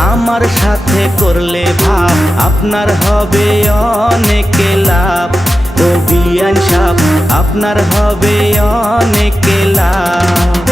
আমার সাথে করলে ভাব, আপনার হবে অনেক লাভ। ও বিয়ান সাপ, আপনার হবে অনেক লাভ।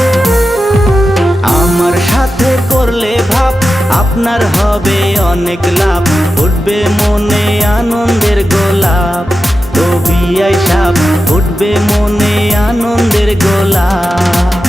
আমার সাথে করলে ভাব, আপনার হবে অনেক লাভ। উঠবে মনে আনন্দের গোলাপ। ও বিয়াই সাপ, উঠবে মনে আনন্দের গোলাপ।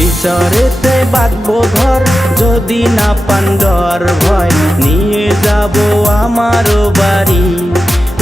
সেই চরেতে বাঁধবো ঘর। যদি না পান্ডর ভয়, নিয়ে যাব আমারও বাড়ি।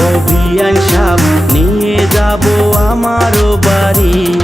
অভিয়ান সাপ নিয়ে যাব আমারও বাড়ি।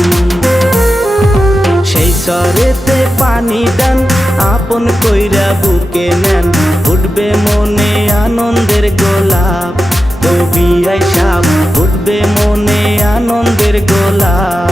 সেই চরেতে পানি দেন, আপন কইরা বুকে নেন। উঠবে মনে আনন্দের গোলাপ। অভিয়াই সাপ উঠবে মনে আনন্দের গোলাপ।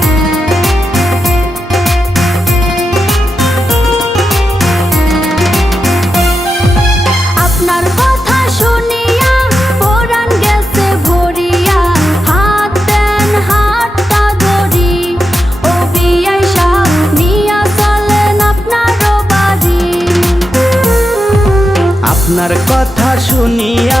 আপনার কথা শুনিয়া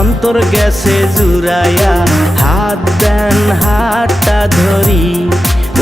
অন্তর গেছে জুড়াইয়া। হাত দেন হাতটা ধরি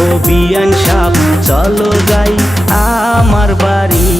ও বিয়ান সাপ চলো যাই আমার বাড়ি।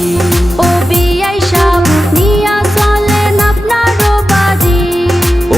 ও বিয়াই সাপ নিয়া চলেন আপনারও বাড়ি।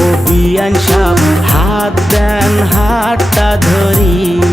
ও বিয়ান সাপ হাত দেন হাতটা ধরি।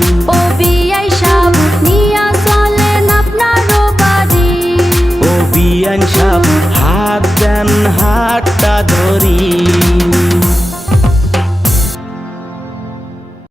হাতটা ধরি